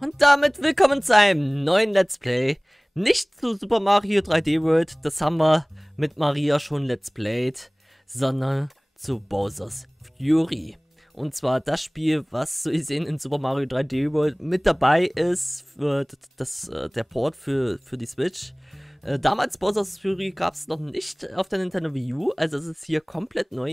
Und damit willkommen zu einem neuen Let's Play. Nicht zu Super Mario 3D World, das haben wir mit Maria schon Let's Played, sondern zu Bowser's Fury. Und zwar das Spiel, was so gesehen in Super Mario 3D World mit dabei ist, für das, äh, der Port für, für die Switch. Äh, damals Bowser's Fury gab es noch nicht auf der Nintendo Wii U, also es ist hier komplett neu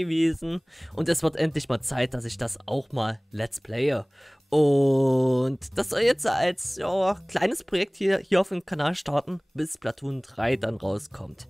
gewesen. Und es wird endlich mal Zeit, dass ich das auch mal Let's Playe. Und das soll jetzt als ja, kleines Projekt hier, hier auf dem Kanal starten, bis Platoon 3 dann rauskommt.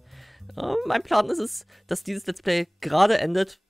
Ja, mein Plan ist es, dass dieses Let's Play gerade endet,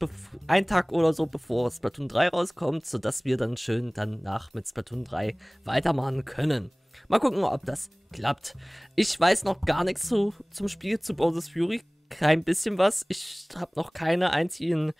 ein Tag oder so bevor Splatoon 3 rauskommt, sodass wir dann schön danach mit Splatoon 3 weitermachen können. Mal gucken, ob das klappt. Ich weiß noch gar nichts zu, zum Spiel, zu Bowser's Fury. Kein bisschen was. Ich habe noch keine einzigen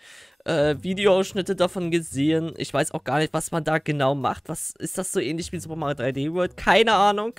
äh, Videoausschnitte davon gesehen. Ich weiß auch gar nicht, was man da genau macht. Was ist das so ähnlich wie Super Mario 3D World? Keine Ahnung.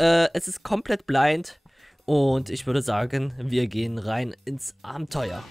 Äh, es ist komplett blind. Und ich würde sagen, wir gehen rein ins Abenteuer.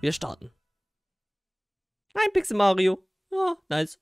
Wir starten. Ein Pixel Mario. Ja, nice.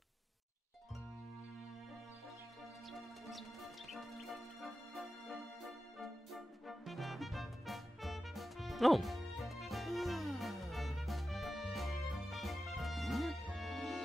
Oh.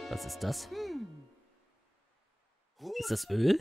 Was ist das? Ist das Öl?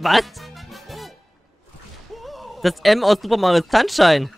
Was? Das M aus Super Mario Sunshine.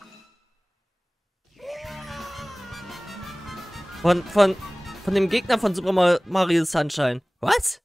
Von, von, von dem Gegner von Super Mario Sunshine. Was?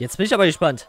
Jetzt bin ich aber gespannt.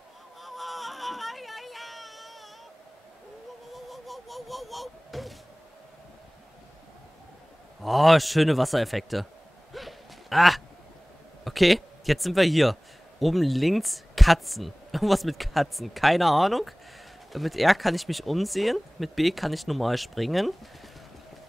Oh, schöne Wassereffekte. Ah. Okay, jetzt sind wir hier. Oben links Katzen. Irgendwas mit Katzen. Keine Ahnung. Mit R kann ich mich umsehen. Mit B kann ich normal springen.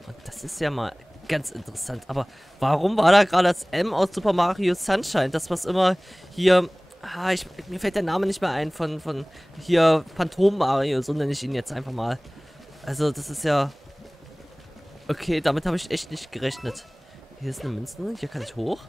Und das ist ja mal ganz interessant. Aber warum war da gerade das M aus Super Mario Sunshine? Das, was immer hier Ah, ich, mir fällt der Name nicht mehr ein von, von hier Phantom Mario, so nenne ich ihn jetzt einfach mal. Also, das ist ja... Okay, damit habe ich echt nicht gerechnet. Hier ist eine Münze, hier kann ich hoch.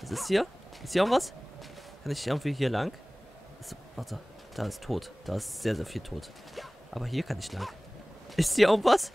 Was ist hier? Ist hier irgendwas? Kann ich irgendwie hier lang? Ist, warte, da ist tot. Da ist sehr, sehr viel tot. Aber hier kann ich lang. Ist hier irgendwas?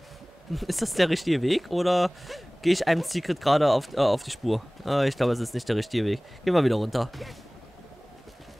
Ist das der richtige Weg oder gehe ich einem Secret gerade auf, äh, auf die Spur? Äh, ich glaube, es ist nicht der richtige Weg. Gehen wir wieder runter.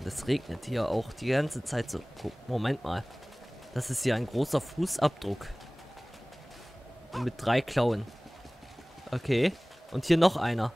Es regnet hier auch die ganze Zeit so. Guck, Moment mal. Das ist hier ein großer Fußabdruck. Mit drei Klauen. Okay. Und hier noch einer.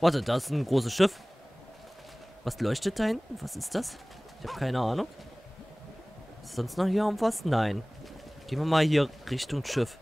Warte, da ist ein großes Schiff. Was leuchtet da hinten? Was ist das? Ich habe keine Ahnung. Ist sonst noch hier irgendwas? Nein. Gehen wir mal hier Richtung Schiff.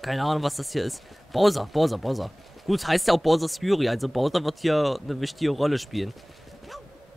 Keine Ahnung, was das hier ist. Bowser, Bowser, Bowser. Gut, heißt ja auch Bowser's Fury. Also Bowser wird hier eine wichtige Rolle spielen.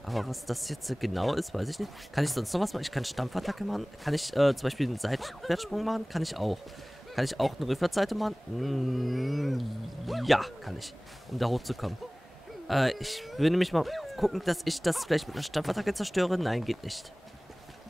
Aber was das jetzt genau ist, weiß ich nicht. Kann ich sonst noch was machen? Ich kann Stampfattacke machen. Kann ich äh, zum Beispiel einen Seitwärtssprung machen? Kann ich auch. Kann ich auch eine Rückwärtsseite machen? Mm, ja, kann ich. Um da hochzukommen. Äh, ich will nämlich mal gucken, dass ich das vielleicht mit einer Stampfattacke zerstöre. Nein, geht nicht.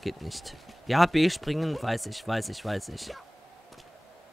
Geht nicht. Ja, B springen, weiß ich, weiß ich, weiß ich.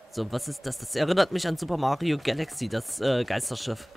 So, was ist das? Das erinnert mich an Super Mario Galaxy, das äh, Geisterschiff.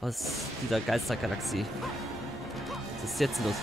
Aus dieser Geistergalaxie. Was ist jetzt los?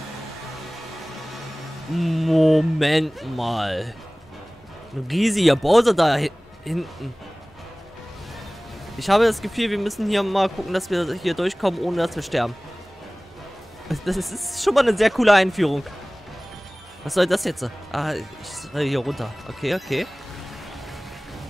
Moment mal. Riesiger Bowser da hinten. Ich habe das Gefühl, wir müssen hier mal gucken, dass wir hier durchkommen, ohne dass wir sterben. Das ist schon mal eine sehr coole Einführung. Was soll das jetzt? Ah, ich soll hier runter. Okay, okay.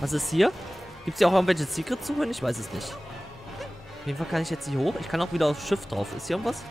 Was ist hier? Gibt es hier auch irgendwelche Secrets zu holen? Ich weiß es nicht. Auf jeden Fall kann ich jetzt hier hoch. Ich kann auch wieder aufs Schiff drauf. Ist hier irgendwas?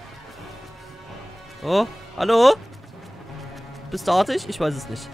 Oh, hallo? Bist du artig? Ich weiß es nicht.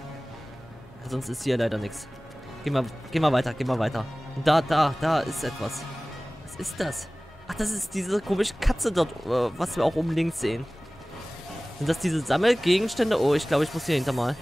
Sonst ist hier leider nichts. Geh mal, geh mal weiter, geh mal weiter. Da, da, da ist etwas. Was ist das? Ach, das ist diese komische Katze dort, äh, was wir auch oben links sehen. Sind das diese Sammelgegenstände? Oh, ich glaube, ich muss hier hinter mal.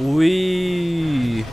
Ui.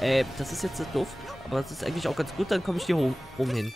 Äh, das ist jetzt doof. Aber das ist eigentlich auch ganz gut. Dann komme ich hier oben hin.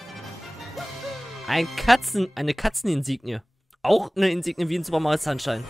Ein Katzen, eine Katzeninsignie. Auch eine Insignie wie in Super Mario Sunshine.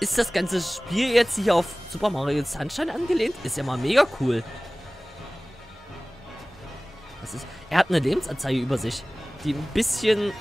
ist das ganze Spiel jetzt hier auf Super Mario Sunshine angelehnt? Ist ja mal mega cool. Was ist? Er hat eine Lebensanzeige über sich, die ein bisschen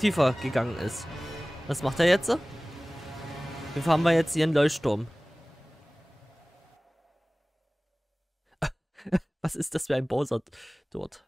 tiefer gegangen ist. Was macht er jetzt? Wir fahren wir jetzt hier einen Leuchtturm. Was ist das für ein Bowser dort?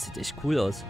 Das sieht echt cool aus.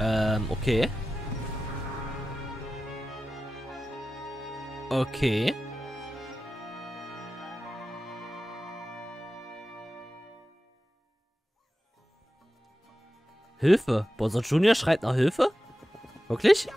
Ähm, okay. Okay. Hilfe. Bowser Junior schreit nach Hilfe? Wirklich?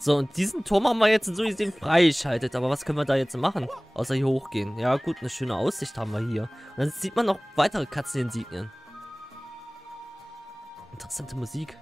So, und diesen Turm haben wir jetzt so gesehen freigeschaltet. Aber was können wir da jetzt machen? Außer hier hochgehen. Ja, gut, eine schöne Aussicht haben wir hier. Und dann sieht man noch weitere Katzeninsignien. Interessante Musik.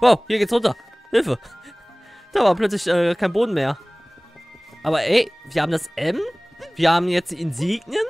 Wow, hier geht's runter. Hilfe. Da war plötzlich äh, kein Boden mehr. Aber ey, wir haben das M. Wir haben jetzt die Insignien.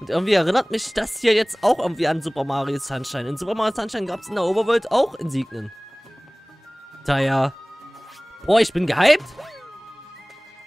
Und irgendwie erinnert mich das hier jetzt auch irgendwie an Super Mario Sunshine. In Super Mario Sunshine gab es in der Overworld auch Insignien. Daher. Boah, ich bin gehypt.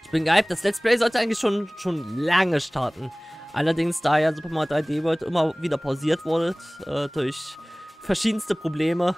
Ich bin gehypt. Das Let's Play sollte eigentlich schon, schon lange starten. Allerdings, da ja Super Mario 3D World immer wieder pausiert wurde, äh, durch verschiedenste Probleme,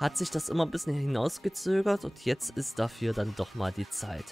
hat sich das immer ein bisschen hinausgezögert und jetzt ist dafür dann doch mal die Zeit.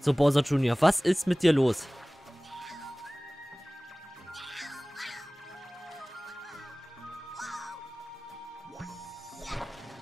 So, Bowser Jr., was ist mit dir los?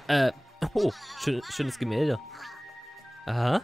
Äh, oh, schön, schönes Gemälde. Aha.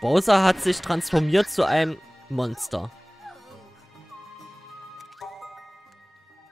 Bowser hat sich transformiert zu einem Monster.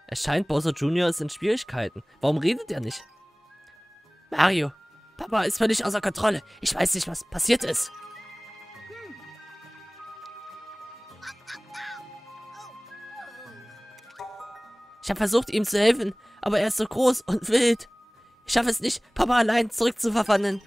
Es scheint, Bowser Jr. ist in Schwierigkeiten. Warum redet er nicht? Mario, Papa ist völlig außer Kontrolle. Ich weiß nicht, was passiert ist. Ich habe versucht, ihm zu helfen, aber er ist so groß und wild. Ich schaffe es nicht, Papa allein zurückzuverwandeln.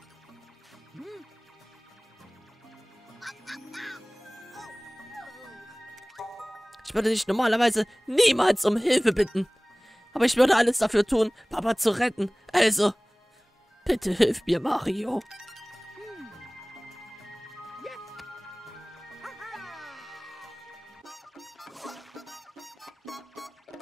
Ich würde dich normalerweise niemals um Hilfe bitten. Aber ich würde alles dafür tun, Papa zu retten. Also, bitte hilf mir, Mario.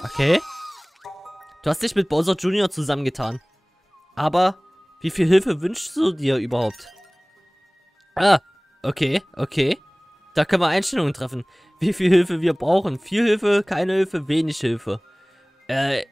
Okay. Du hast dich mit Bowser Jr. zusammengetan. Aber wie viel Hilfe wünschst du dir überhaupt? Ah, okay, okay. Da können wir Einstellungen treffen. Wie viel Hilfe wir brauchen. Viel Hilfe, keine Hilfe, wenig Hilfe. Äh,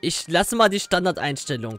ich lasse mal die Standardeinstellung.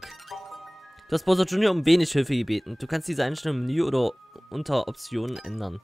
Du hast Bowser Jr. um wenig Hilfe gebeten. Du kannst diese Einstellung im Menü oder unter Optionen ändern.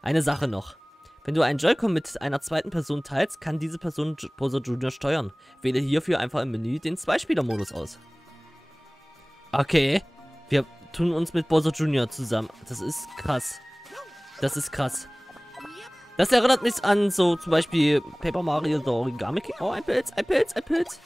Eine Sache noch. Wenn du einen Joy-Con mit einer zweiten Person teilst, kann diese Person Bowser Jr. steuern. Wähle hierfür einfach im Menü den Zweispieler-Modus aus. Okay. Wir tun uns mit Bowser Jr. zusammen. Das ist krass. Das ist krass. Das erinnert mich an so zum Beispiel Paper Mario The Origami King. Oh, ein Pilz, ein Pilz, ein Pilz.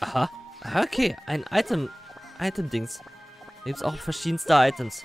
Aha. Aha, okay. Ein Item. Item-Dings. Da gibt es auch verschiedenste Items.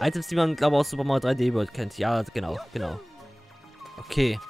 Items, die man, glaube ich, aus Super Mario 3D World kennt. Ja, genau, genau. Okay.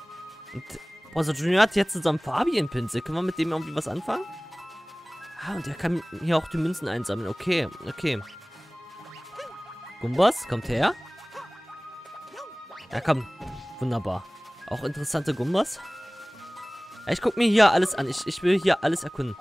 Und Bowser Jr. hat jetzt so einen Fabian-Pinsel. Können wir mit dem irgendwie was anfangen? Ah, und der kann hier auch die Münzen einsammeln. Okay, okay. Gumbas, kommt her. Ja, komm. Wunderbar. Auch interessante Gumbas. Ja, ich gucke mir hier alles an. Ich, ich will hier alles erkunden.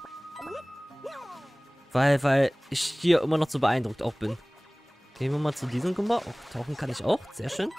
Weil, weil ich hier immer noch so beeindruckt auch bin. Gehen wir mal zu diesem Gumba. Oh, tauchen kann ich auch. Sehr schön.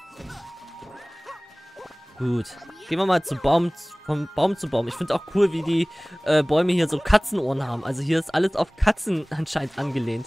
Gut. Gehen wir mal zu Baum, vom Baum zu Baum. Ich finde auch cool, wie die äh, Bäume hier so Katzenohren haben. Also hier ist alles auf Katzen anscheinend angelehnt.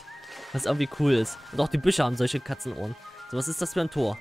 Was irgendwie cool ist. Und auch die Büsche haben solche Katzenohren. So, was ist das für ein Tor?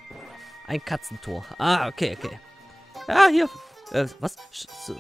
Ein Katzentor. Ah, okay, okay. Ja, hier. Äh, was? So.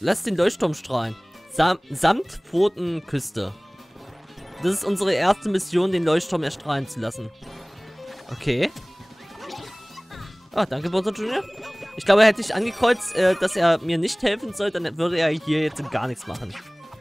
Lass den Leuchtturm strahlen. Sam Samtpfotenküste. Das ist unsere erste Mission, den Leuchtturm erstrahlen zu lassen. Okay. Ah, danke, Bowser Junior. Ich glaube, hätte ich angekreuzt, äh, dass er mir nicht helfen soll, dann würde er hier jetzt gar nichts machen.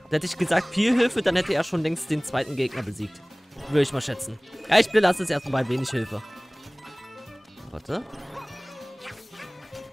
Und hätte ich gesagt, viel Hilfe, dann hätte er schon längst den zweiten Gegner besiegt. Würde ich mal schätzen. Ja, ich belasse es erstmal bei wenig Hilfe. Warte.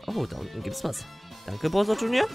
Oh, da unten gibt's was. Danke, Bowser Junior.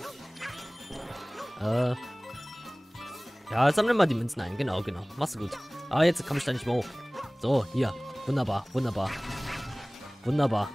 Äh. Ja, sammle mal die Münzen ein. Genau, genau. Machst du gut. Aber jetzt komme ich da nicht mehr hoch. So, hier. Wunderbar, wunderbar. Wunderbar.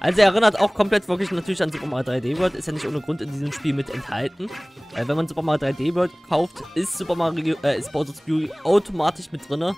Also er erinnert auch komplett wirklich natürlich an Super Mario 3D World. Ist ja nicht ohne Grund in diesem Spiel mit enthalten. Äh, wenn man Super Mario 3D World kauft, ist Super Mario, äh, ist Bowser's Fury automatisch mit drinne.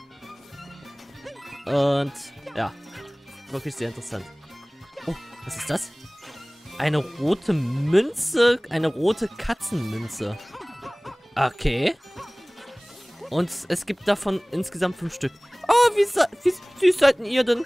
Und ja, wirklich sehr interessant. Oh, was ist das? Eine rote Münze, eine rote Katzenmünze. Okay. Und es gibt davon insgesamt fünf Stück. Oh, wie, wie süß seid ihr denn?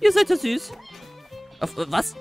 Ihr seid ja süß. Auf, äh, was?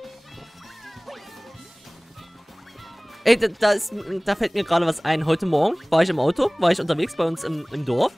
Ey, da, da, ist, da fällt mir gerade was ein. Heute Morgen war ich im Auto, war ich unterwegs bei uns im, im Dorf.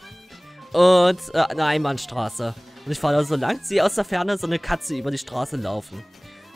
Und äh, eine Einbahnstraße. Und ich fahre da so lang, sehe aus der Ferne so eine Katze über die Straße laufen.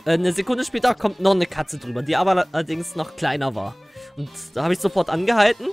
Äh, eine Sekunde später kommt noch eine Katze drüber, die aber allerdings noch kleiner war. Und da habe ich sofort angehalten,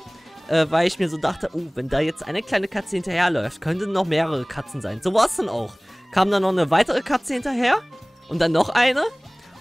äh, weil ich mir so dachte, oh, wenn da jetzt eine kleine Katze hinterherläuft, könnten noch mehrere Katzen sein. So war es dann auch. Kam dann noch eine weitere Katze hinterher und dann noch eine.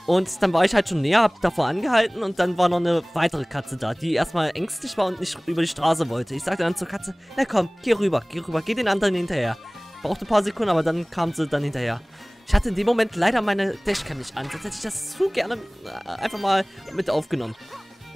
Und dann war ich halt schon näher, hab davor angehalten und dann war noch eine weitere Katze da, die erstmal ängstlich war und nicht über die Straße wollte. Ich sagte dann zur Katze, na komm, geh rüber, geh rüber, geh den anderen hinterher. Brauchte ein paar Sekunden, aber dann kam sie dann hinterher. Ich hatte in dem Moment leider meine Dashcam nicht an, sonst hätte ich das zu gerne äh, einfach mal mit aufgenommen.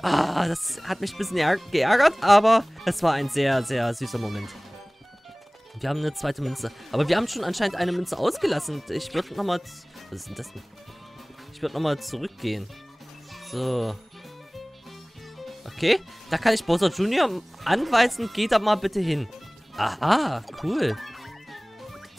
Ah, das hat mich ein bisschen geärgert, aber es war ein sehr, sehr süßer Moment. Wir haben eine zweite Münze. Aber wir haben schon anscheinend eine Münze ausgelassen. Ich würde nochmal... Was ist denn das denn? Ich würde nochmal zurückgehen. So. Okay. Da kann ich Bowser Junior anweisen. Geht da mal bitte hin. Aha, cool.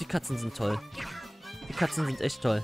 Die Katzen sind toll. Die Katzen sind echt toll.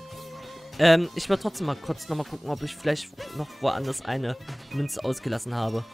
Ähm, ich werde trotzdem mal kurz nochmal gucken, ob ich vielleicht noch woanders eine Münze ausgelassen habe.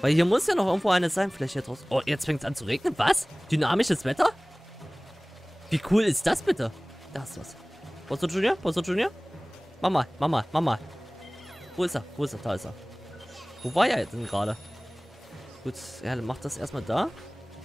Weil hier muss ja noch irgendwo eine sein. Vielleicht hier draußen. Oh, jetzt fängt es an zu regnen. Was? Dynamisches Wetter? Wie cool ist das bitte? Ist was. Bowser Junior? Bowser Junior? Mama, Mama, Mama. Wo ist er? Wo ist er? Da ist er. Wo war er denn gerade? Gut, ja, dann macht das erstmal da.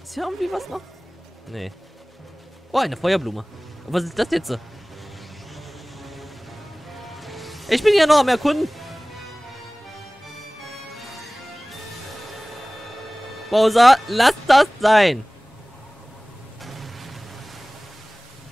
Ist hier irgendwie was noch? Nee. Oh, eine Feuerblume. Und was ist das jetzt? Ich bin hier noch am Erkunden. Bowser, lass das sein.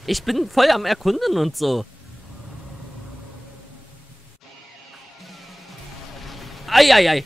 Ich bin voll am Erkunden und so. Eieiei.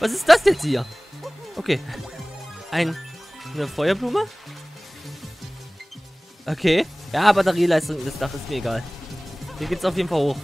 Was ist das jetzt hier? Okay. Ein, eine Feuerblume? Okay. Ja, Batterieleistung des Daches ist mir egal. Hier geht's auf jeden Fall hoch.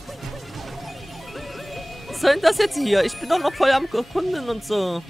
Was soll denn das jetzt hier? Ich bin doch noch voll am Kunden und so.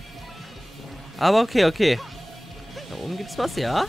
Aber okay, okay. Da oben gibt's was, ja?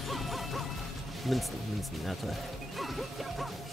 Münzen, Münzen, ja toll.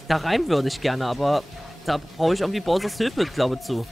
Da rein würde ich gerne, aber da brauche ich irgendwie Bowser's Hilfe, glaube ich, zu.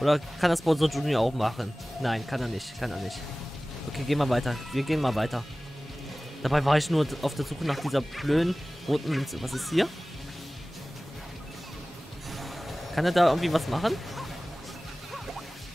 Oder kann das Bowser Junior auch machen? Nein, kann er nicht, kann er nicht. Okay, gehen wir weiter. Wir gehen mal weiter. Dabei war ich nur auf der Suche nach dieser blöden roten Münze. Was ist hier? Kann er da irgendwie was machen?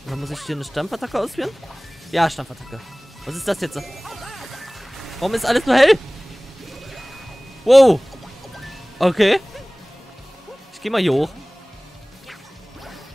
Oder muss ich hier eine Stampfattacke ausführen? Ja, Stampfattacke. Was ist das jetzt? Warum ist alles nur hell? Wow. Okay. Ich gehe mal hier hoch.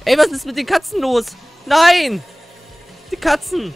Ey, was ist mit den Katzen los? Nein! Die Katzen!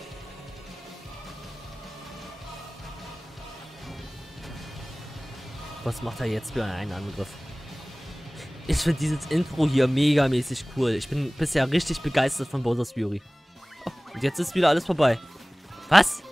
Was macht er jetzt für einen Angriff? Ich finde dieses Intro hier megamäßig cool. Ich bin bisher richtig begeistert von Bowser's Fury. Oh, und jetzt ist wieder alles vorbei. Was?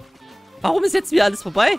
Warum ist jetzt wieder alles vorbei?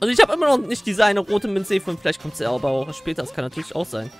Also ich habe immer noch nicht diese eine rote Münze gefunden. Vielleicht kommt sie aber auch später. Das kann natürlich auch sein.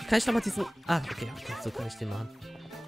Wie kann ich nochmal diesen... Ah, okay, okay. So kann ich den machen.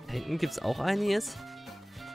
Da hinten gibt es auch einiges.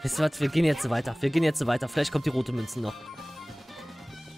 Wisst ihr was? Wir gehen jetzt so weiter. Wir gehen jetzt so weiter. Vielleicht kommt die rote Münze noch.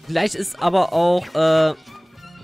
Vielleicht ist aber auch äh,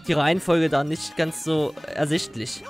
die Reihenfolge da nicht ganz so ersichtlich.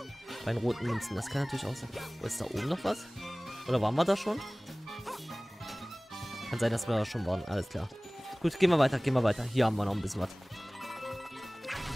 Bei den roten Münzen. Das kann natürlich auch sein. Wo ist da oben noch was? Oder waren wir da schon? Kann sein, dass wir da schon waren. Alles klar. Gut, gehen wir weiter, gehen wir weiter. Hier haben wir noch ein bisschen was.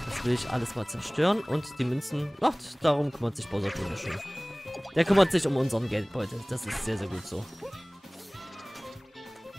Das will ich alles mal zerstören. Und die Münzen, ach, darum kümmert sich Bowser Jr. schon. Der kümmert sich um unseren Geldbeutel. Das ist sehr, sehr gut so.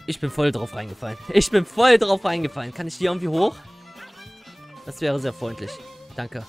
Ich bin voll drauf reingefallen. Ich bin voll drauf reingefallen. Kann ich hier irgendwie hoch? Das wäre sehr freundlich. Danke.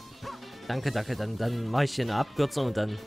Danke, danke. Dann, dann mache ich hier eine Abkürzung und dann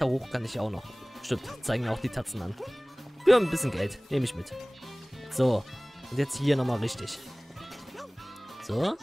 da hoch kann ich auch noch. Stimmt, zeigen auch die Tatzen an. Für ein bisschen Geld. Nehme ich mit. So. Und jetzt hier nochmal richtig. So.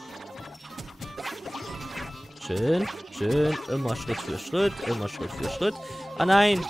Schön, schön. Immer Schritt für Schritt. Immer Schritt für Schritt. Ah, nein.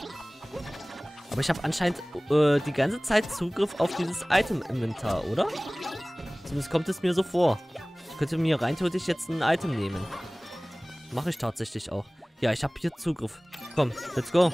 Aber ich habe anscheinend äh, die ganze Zeit Zugriff auf dieses Item-Inventar, oder? Zumindest kommt es mir so vor. Ich könnte mir rein theoretisch jetzt ein Item nehmen. Mache ich tatsächlich auch. Ja, ich habe hier Zugriff. Komm, let's go.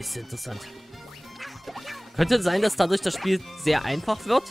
Ist interessant. Könnte sein, dass dadurch das Spiel sehr einfach wird.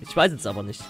Ich weiß es aber nicht.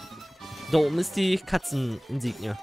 Da oben ist die Katzeninsignie.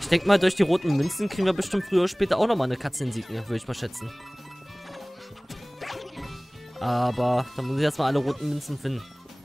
Ich denke mal, durch die roten Münzen kriegen wir bestimmt früher oder später auch nochmal eine Katzeninsignie, würde ich mal schätzen. Aber dann muss ich erstmal alle roten Münzen finden.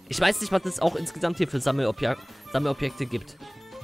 Ich weiß nicht, was es auch insgesamt hier für Sammelobjek Sammelobjekte gibt.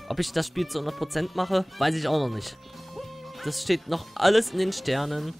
Ob ich das Spiel zu 100% mache, weiß ich auch noch nicht. Das steht noch alles in den Sternen.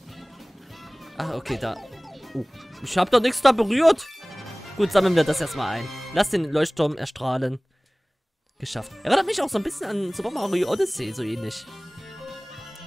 Ah, okay, da. Oh, ich habe doch nichts da berührt. Gut, sammeln wir das erstmal ein. Lass den Leuchtturm erstrahlen geschafft. Erinnert mich auch so ein bisschen an Super Mario Odyssey, so ähnlich.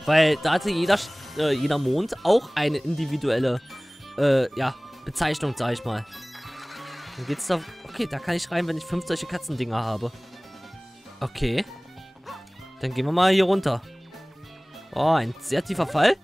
Weil da hatte jeder, äh, jeder Mond auch eine individuelle, äh, ja, Bezeichnung, sag ich mal. Dann geht's da... Okay, da kann ich rein, wenn ich fünf solche Katzendinger habe. Okay. Dann gehen wir mal hier runter. Oh, ein sehr tiefer Fall.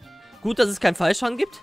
Gut, dass es keinen Fallschaden gibt.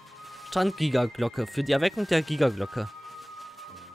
Strand-Gigaglocke. Für die Erweckung der Gigaglocke.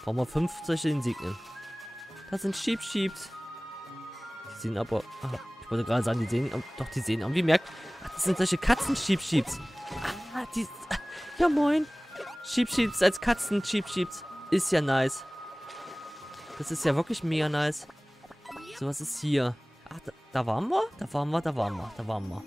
Brauchen wir fünf solche Insignien. Das sind Sheep Sheeps sehen aber... Ah, ich wollte gerade sagen, die sehen... Doch, die sehen irgendwie merkt... Ach, das sind solche Katzen-Sheep-Sheeps. Ah, die... Ja, moin. Sheep-Sheeps als Katzen-Sheep-Sheeps. Ist ja nice. Das ist ja wirklich mega nice. So, was ist hier? Ach, da, da waren wir? Da waren wir, da waren wir, da waren wir.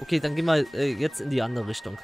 Okay, dann gehen wir äh, jetzt in die andere Richtung.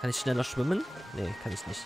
Kann ich schneller schwimmen? Nee, kann ich nicht.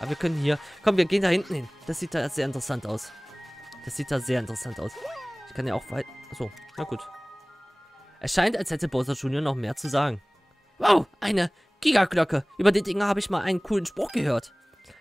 Aber wir können hier... Komm, wir gehen da hinten hin. Das sieht da sehr interessant aus. Das sieht da sehr interessant aus. Ich kann ja auch weit... Achso, na gut. Es scheint, als hätte Bowser Jr. noch mehr zu sagen. Wow, eine Gigaglocke. Über die Dinger habe ich mal einen coolen Spruch gehört.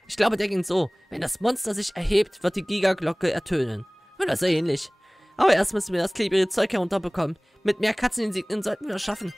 Ich glaube, der ging so. Wenn das Monster sich erhebt, wird die Gigaglocke ertönen. Oder so ähnlich. Aber erst müssen wir das klebrige Zeug herunterbekommen. Mit mehr Katzeninsignien sollten wir das schaffen.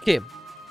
Okay,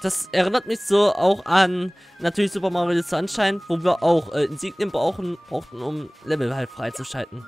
das erinnert mich so auch an natürlich Super Mario Sunshine, wo wir auch äh, Insignien brauchen, brauchten, um Level halt freizuschalten.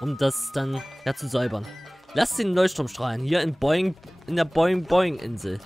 Um das dann ja zu säubern. Lass den Leuchtturm strahlen. Hier in Boing, in der Boing Boing Insel.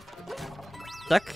Zack.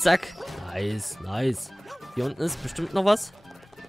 Zack. Nice, nice. Hier unten ist bestimmt noch was.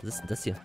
Was ist denn das hier?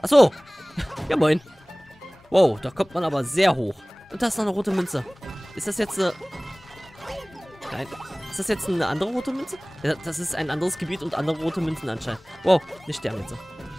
Achso. ja, moin. Wow, da kommt man aber sehr hoch. Und da ist noch eine rote Münze. Ist das jetzt eine Nein. Ist das jetzt eine andere rote Münze? Ja, das ist ein anderes Gebiet und andere rote Münzen anscheinend. Wow, eine Sternmünze.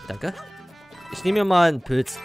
Danke. Ich nehme mir mal einen Pilz.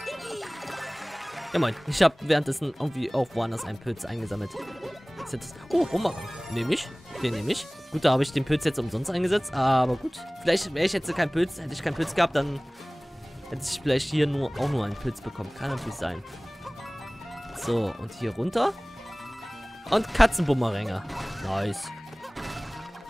Ja moin, ich habe währenddessen irgendwie auch woanders einen Pilz eingesammelt. Oh, Bumerang. Nehme ich. Den nehme ich. Gut, da habe ich den Pilz jetzt umsonst eingesetzt. Aber gut. Vielleicht wäre ich jetzt kein Pilz, hätte ich keinen Pilz gehabt, dann hätte ich vielleicht hier nur auch nur einen Pilz bekommen. Kann natürlich sein. So, und hier runter. Und Katzenbumeränge. Nice.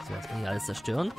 So, jetzt kann ich alles zerstören.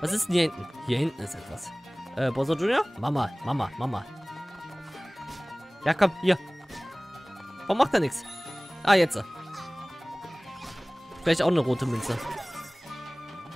Was ist denn hier hinten? Hier hinten ist etwas. Äh, Bowser Junior? Mama, Mama, Mama. Ja, komm, hier. Warum macht er nichts? Ah, jetzt. Vielleicht auch eine rote Münze.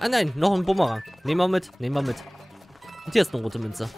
Ah, nein, noch ein Bumerang. Nehmen wir mit, nehmen wir mit. Und hier ist eine rote Münze.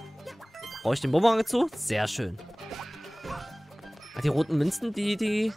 Brauche ich den Bumerang dazu? Sehr schön. Die roten Münzen, die, die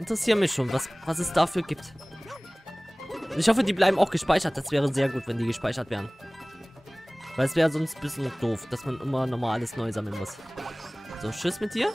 interessieren mich schon, was, was es dafür gibt. Ich hoffe, die bleiben auch gespeichert. Das wäre sehr gut, wenn die gespeichert wären. Weil es wäre sonst ein bisschen doof, dass man immer nochmal alles neu sammeln muss. So, tschüss mit dir.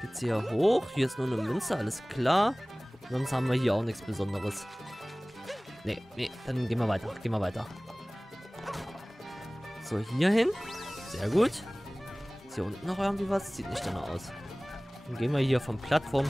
Geht's hier hoch? Hier ist nur eine Münze, alles klar. Sonst haben wir hier auch nichts Besonderes. Nee, nee, dann gehen wir weiter. Gehen wir weiter. So, hier hin. Sehr gut. Ist hier unten noch irgendwie was? Sieht nicht danach aus. Dann gehen wir hier von Plattform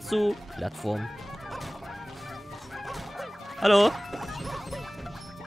zu Plattform. Hallo.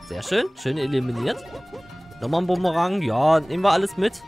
Sehr schön. Schön eliminiert. Nochmal ein Bumerang. Ja, nehmen wir alles mit.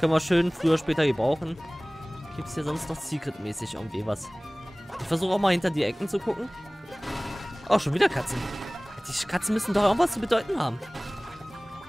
Können wir schön früher, später gebrauchen. Gibt es hier sonst noch Secret-mäßig irgendwie was? Ich versuche auch mal hinter die Ecken zu gucken. Oh, schon wieder Katzen. Die Katzen müssen doch irgendwas zu bedeuten haben.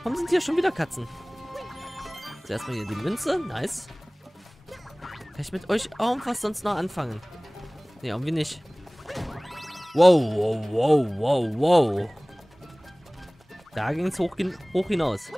Warum sind hier schon wieder Katzen? Zuerst mal hier die Münze. Nice. Kann ich mit euch irgendwas sonst noch anfangen? Ne, irgendwie nicht. Wow, wow, wow, wow, wow. Da ging es hoch, hoch hinaus.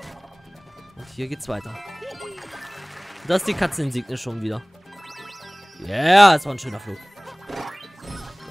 Und hier geht's weiter. Das ist die Katzeninsigne schon wieder. Ja, yeah, das war ein schöner Flug.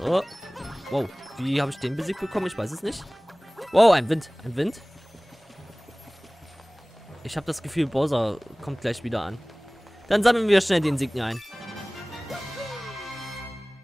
Oh. Wow. Wie habe ich den besiegt bekommen? Ich weiß es nicht. Wow, ein Wind. Ein Wind. Ich habe das Gefühl, Bowser kommt gleich wieder an. Dann sammeln wir schnell den Insignia ein.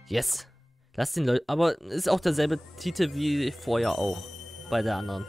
Yes. Lass den Leute. Aber ist auch derselbe Titel wie vorher auch. Bei der anderen.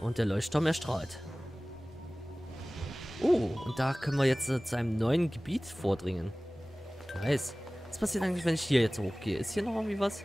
Und der Leuchtturm erstrahlt. Oh, und da können wir jetzt zu einem neuen Gebiet vordringen. Nice. Was passiert eigentlich, wenn ich hier jetzt hochgehe? Ist hier noch irgendwie was?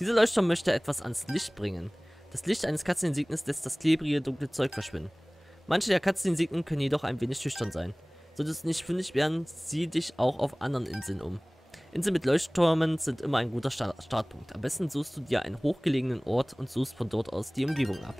Dieser Leuchtturm möchte etwas ans Licht bringen. Das Licht eines Katzeninsignes lässt das klebrige, dunkle Zeug verschwinden. Manche der Katzeninsignen können jedoch ein wenig schüchtern sein. Solltest du nicht fündig werden, sieh dich auch auf anderen Inseln um. Inseln mit Leuchttürmen sind immer ein guter Start Startpunkt. Am besten suchst du dir einen hochgelegenen Ort und suchst von dort aus die Umgebung ab.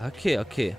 Okay, okay.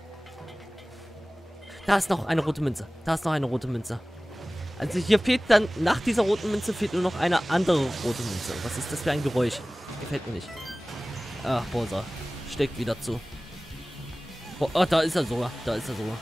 Da ist noch eine rote Münze. Da ist noch eine rote Münze. Also hier fehlt dann, nach dieser roten Münze fehlt nur noch eine andere rote Münze. Was ist das für ein Geräusch? Gefällt mir nicht. Ach, Bowser. Steckt wieder zu. Oh, da ist er sogar. Da ist er sogar.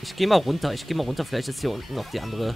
Ich gehe mal runter. Ich gehe mal runter. Vielleicht ist hier unten noch die andere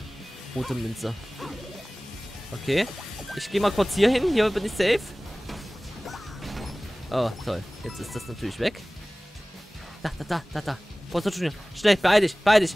rote Münze. Okay. Ich gehe mal kurz hier hin. Hier bin ich safe. Oh, toll. Jetzt ist das natürlich weg. Da, da, da, da, da. Bowser Junior. Schnell, beeil dich, beeil dich.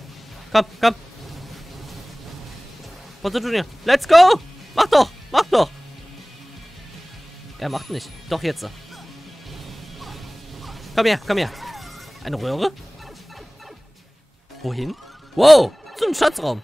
Komm, komm. Bowser Junior. Let's go. Mach doch, mach doch. Er macht nicht. Doch jetzt. Komm her, komm her. Eine Röhre? Wohin? Wow, zum Schatzraum.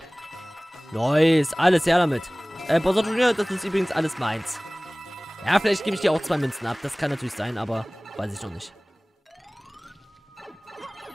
Nice, alles her damit. Äh, Bowser das ist übrigens alles meins. Ja, vielleicht gebe ich dir auch zwei Münzen ab. Das kann natürlich sein, aber weiß ich noch nicht.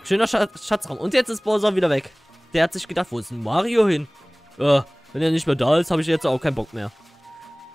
Schöner Schatz Schatzraum. Und jetzt ist Bowser wieder weg. Der hat sich gedacht, wo ist denn Mario hin? Äh, wenn er nicht mehr da ist, habe ich jetzt auch keinen Bock mehr.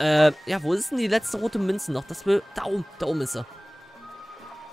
Äh, ja, wo ist denn die letzte rote Münze noch? Das will. Da oben, da oben ist er.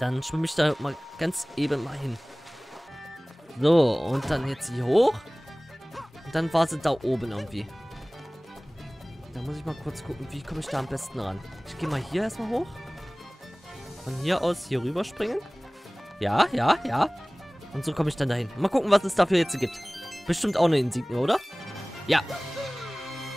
Dann schwimme ich da mal ganz eben mal hin. So, und dann jetzt hier hoch. Und dann war sie da oben irgendwie. Da muss ich mal kurz gucken, wie komme ich da am besten ran. Ich gehe mal hier erstmal hoch. Von hier aus hier rüber springen. Ja, ja, ja. Und so komme ich dann dahin. Mal gucken, was es dafür jetzt gibt. Bestimmt auch eine Insigne, oder? Ja.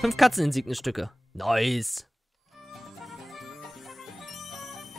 Fünf Katzeninsignestücke. Nice.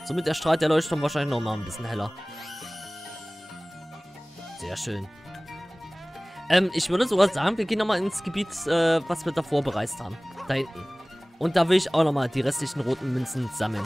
Somit erstrahlt der Leuchtturm wahrscheinlich noch mal ein bisschen heller. Sehr schön. Ähm, ich würde sogar sagen, wir gehen nochmal ins Gebiet, äh, was wir davor bereist haben. Da hinten. Und da will ich auch nochmal die restlichen roten Münzen sammeln.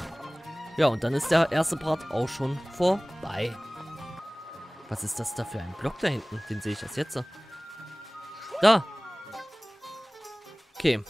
Ja, und dann ist der erste Part auch schon vorbei. Was ist das da für ein Block da hinten? Den sehe ich erst jetzt. Da. Okay.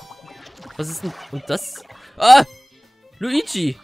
Was ist denn... Und das... Ah! Luigi!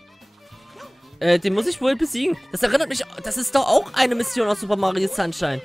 Äh, den muss ich wohl besiegen. Das erinnert mich... Das ist doch auch eine Mission aus Super Mario Sunshine.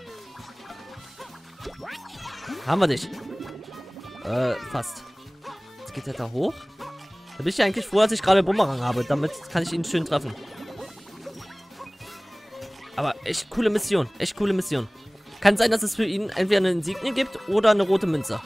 Haben wir nicht. Äh, fast. Jetzt geht er da hoch. Da bin ich ja eigentlich froh, dass ich gerade Bumerang habe. Damit kann ich ihn schön treffen. Aber echt coole Mission. Echt coole Mission. Kann sein, dass es für ihn entweder eine Insignie gibt oder eine rote Münze.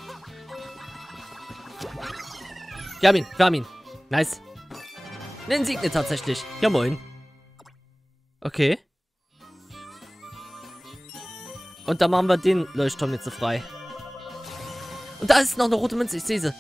Wir haben ihn, wir haben ihn. Nice. Eine Insignie tatsächlich. Ja, moin. Okay. Und dann machen wir den Leuchtturm jetzt so frei. Und da ist noch eine rote Münze. Ich sehe sie.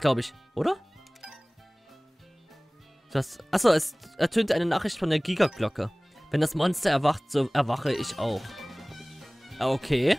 Glaube ich. Oder? Das. Achso, es ertönt eine Nachricht von der Gigaglocke. Wenn das Monster erwacht, so erwache ich auch. Okay.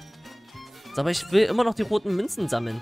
Aber ich will immer noch die roten Münzen sammeln.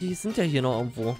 Die sind ja hier noch irgendwo.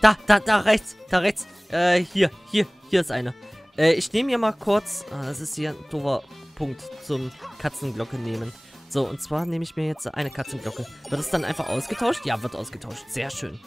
Da, da, da rechts, da rechts. Äh, hier, hier, hier ist eine. Äh, ich nehme hier mal kurz, ah, das ist hier ein doofer Punkt zum Katzenglocke nehmen. So, und zwar nehme ich mir jetzt eine Katzenglocke. Wird es dann einfach ausgetauscht? Ja, wird ausgetauscht. Sehr schön.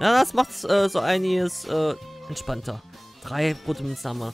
Ja, das macht äh, so einiges äh, entspannter. Drei rote Münzen haben wir.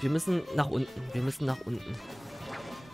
Wir müssen nach unten. Wir müssen nach unten.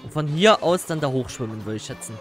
Und von hier aus dann da hochschwimmen, würde ich schätzen.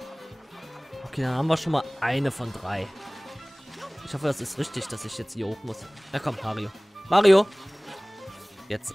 Okay, dann haben wir schon mal eine von drei. Ich hoffe, das ist richtig, dass ich jetzt hier hoch muss. Na komm, Mario. Mario! Jetzt.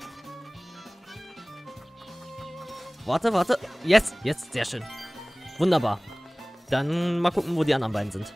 warte, warte. Jetzt, jetzt, sehr schön. Wunderbar. Dann mal gucken, wo die anderen beiden sind.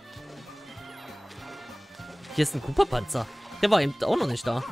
Hier ist ein Cooper-Panzer. Der war eben auch noch nicht da.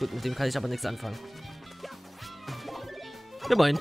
Gut, mit dem kann ich aber nichts anfangen. Ja, moin.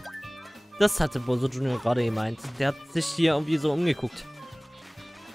Das hatte Bozo Junior gerade gemeint. Der hat sich hier irgendwie so umgeguckt.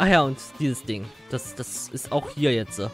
Ach ja, und dieses Ding. Das, das ist auch hier jetzt. Und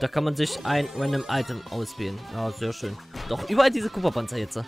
da kann man sich ein random Item auswählen. Ja, sehr schön. Doch, überall diese Cooper-Panzer jetzt. Und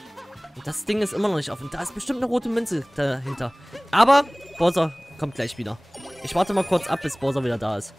das Ding ist immer noch nicht offen. Da ist bestimmt eine rote Münze dahinter. Aber Bowser kommt gleich wieder. Ich warte mal kurz ab, bis Bowser wieder da ist.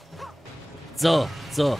So, so.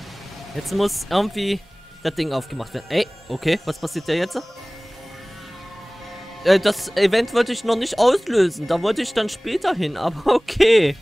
Jetzt muss irgendwie das Ding aufgemacht werden. Ey, okay, was passiert da jetzt? Äh, das Event wollte ich noch nicht auslösen. Da wollte ich dann später hin, aber okay.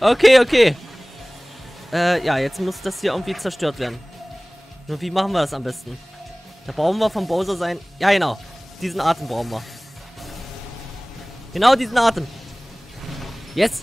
Okay, okay. Äh, ja, jetzt muss das hier irgendwie zerstört werden. Nur wie machen wir das am besten? Da brauchen wir vom Bowser sein... Ja, genau. Diesen Atem brauchen wir. Genau diesen Atem. Yes.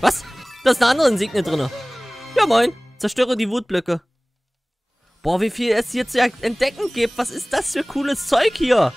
Was? Da ist eine andere Insignie drin. Ja, moin. Zerstöre die Wutblöcke. Boah, wie viel es hier zu entdecken gibt. Was ist das für cooles Zeug hier?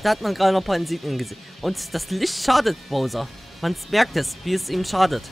Da hat man gerade noch ein paar Insignien gesehen. Und das Licht schadet Bowser. Man merkt es, wie es ihm schadet.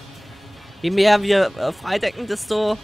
Je mehr wir äh, freidecken, desto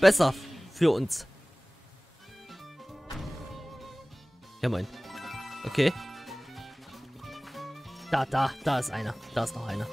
besser für uns. Ja, moin. Okay. Da, da, da ist einer. Da ist noch einer.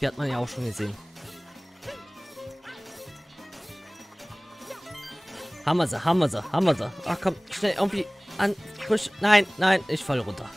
Die hat man ja auch schon gesehen. Wir sie, wir sie, wir sie. Ach komm, schnell irgendwie an. Frisch. Nein, nein, ich falle runter.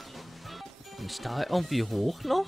Bin ich da irgendwie hoch noch?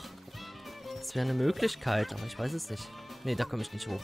Das wäre eine Möglichkeit, aber ich weiß es nicht. Nee, da komme ich nicht hoch.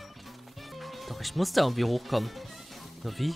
Doch, ich muss da irgendwie hochkommen. Nur wie?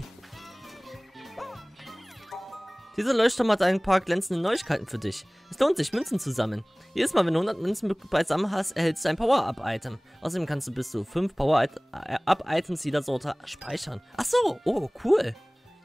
Dieser Leuchtturm hat ein paar glänzende Neuigkeiten für dich. Es lohnt sich, Münzen zu sammeln. Jedes Mal, wenn du 100 Münzen beisammen hast, erhältst du ein Power-Up-Item. Außerdem kannst du bis zu 5 Power-Up-Items jeder Sorte speichern. Ach so, oh, cool.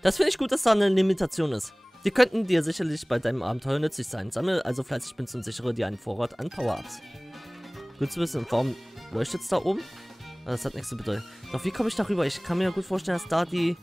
Das finde ich gut, dass da eine Limitation ist. Die könnten dir sicherlich bei deinem Abenteuer nützlich sein. Sammle also fleißig Münzen und sichere dir einen Vorrat an Power-Ups. Gut zu wissen, warum leuchtet es da oben? Ah, das hat nichts zu bedeuten. Doch wie komme ich darüber? Ich kann mir gut vorstellen, dass da die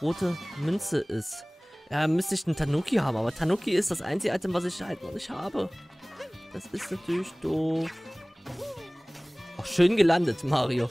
rote Münze ist. Ja, müsste ich einen Tanuki haben, aber Tanuki ist das einzige Item, was ich halt noch nicht habe. Das ist natürlich doof. Auch schön gelandet, Mario.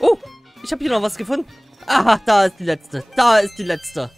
Oh, ich habe hier noch was gefunden. Aha, da ist die letzte. Da ist die letzte.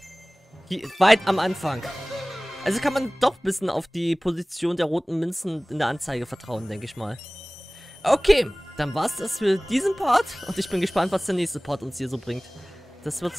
Hier, weit am Anfang. Also kann man doch ein bisschen auf die Position der roten Münzen in der Anzeige vertrauen, denke ich mal. Okay, dann war es das für diesen Part. Und ich bin gespannt, was der nächste Part uns hier so bringt. Das wird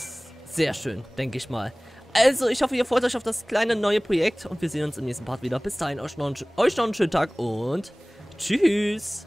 sehr schön, denke ich mal. Also, ich hoffe, ihr freut euch auf das kleine neue Projekt und wir sehen uns im nächsten Part wieder. Bis dahin, euch noch, einen, euch noch einen schönen Tag und tschüss.